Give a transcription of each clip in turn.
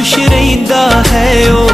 ਖੁਸ਼ ਰਹਿੰਦਾ ਹੈ ਉਹ,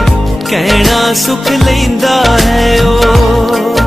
ਕਹਿਣਾ ਸੁਖ ਲੈਂਦਾ ਹੈ ਉਹ।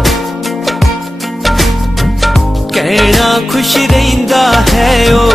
ਕਹਿਣਾ ਖੁਸ਼ ਰਹਿੰਦਾ ਹੈ ਉਹ,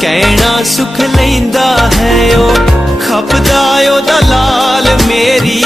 ਕਹਿਣਾ ਸੁਖ ਲੈਂਦਾ ਹੈ ਉਹ। ਖਪਦਾ ਉਹਦਾ ਲਾਲ, ਮੇਰੀ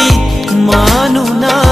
ਮਾਂ ਨੂੰ ਨਾ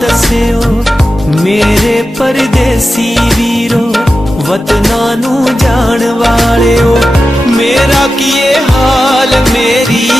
ਦੱਸਿਓ। ਮੇਰੇ ਪਰਦੇਸੀ ਵੀਰੋ, ਵਤਨਾਂ ਨੂੰ ਜਾਣ ਵਾਲਿਓ। ਮੇਰਾ ਕੀ ਇਹ ਹਾਲ, ਮੇਰੀ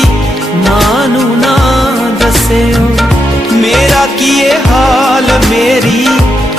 ਮੇਰੀ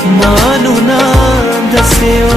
ਮਾਂ ਨੂੰ ਨਾ ਦੱਸਿਓ।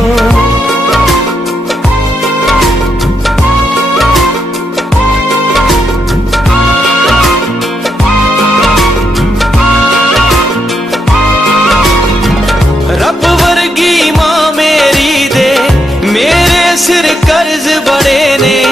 ਰੱਬ ਵਰਗੀ ਮਾਂ ਮੇਰੀ ਦੇ ਮੇਰੇ ਸਿਰ ਕਰਜ਼ ਬੜੇ ਨੇ।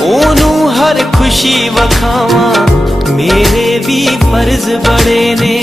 ਉਹਨੂੰ ਹਰ ਖੁਸ਼ੀ ਵਖਾਵਾਂ, ਮੇਰੇ ਵੀ ਫਰਜ਼ ਬੜੇ ਨੇ।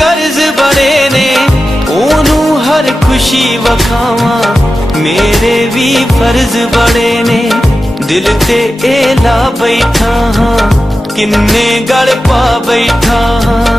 ਕਰਜ਼ ਬੜੇ ਨੇ, ਉਹਨੂੰ ਹਰ ਖੁਸ਼ੀ ਵਖਾਵਾਂ। ਮੇਰੇ ਵੀ ਫਰਜ਼ ਬੜੇ ਨੇ, ਦਿਲ ਤੇ ਇਹ ਲਾ ਬੈਠਾ ਹਾਂ, ਕਿੰਨੇ ਗਲ ਪਾ ਬੈਠਾ ਹਾਂ।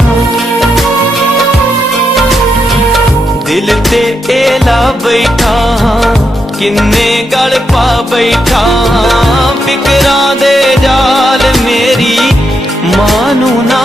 ਦਿਲ ਤੇ ਇਹ ਲਾ ਬੈਠਾ ਹਾਂ, ਕਿੰਨੇ ਗਲ ਪਾ ਬੈਠਾ ਹਾਂ। ਫਿਕਰਾਂ ਦੇ ਜਾਲ ਮੇਰੀ, ਮਾਂ ਨੂੰ ਨਾ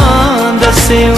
ਦੱਸਿਓ।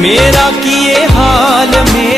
ਮੇਰਾ ਕੀ ਇਹ ਹਾਲ ਮੇਰਾ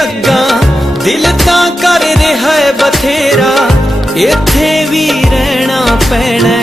ਲੱਗਾ। ਦਿਲ ਤਾਂ ਕਰ ਰਿਹਾ ਹੈ ਬਥੇਰਾ। ਇੱਥੇ ਵੀ ਰਹਿਣਾ ਪੈਣਾ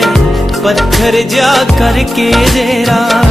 ਪੱਥਰ ਜਾ ਕਰਕੇ ਜੇਰਾ।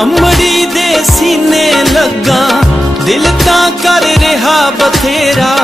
ਅੰਮੜੀ ਦੇ ਸੀਨੇ ਲੱਗਾ। ਦਿਲ ਤਾਂ ਕਰ ਰਿਹਾ ਬਥੇਰਾ।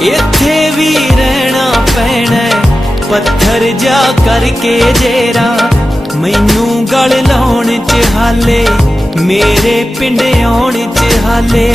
ਇੱਥੇ ਵੀ ਰਹਿਣਾ ਪੈਣਾ ਪੱਥਰ ਜਾ ਕਰਕੇ ਜੇਰਾ। ਮੈਨੂੰ ਗਲ ਲਾਉਣ ਚ ਹਾਲੇ ਮੇਰੇ ਪਿੰਡ ਆਉਣ ਚ ਹਾਲੇ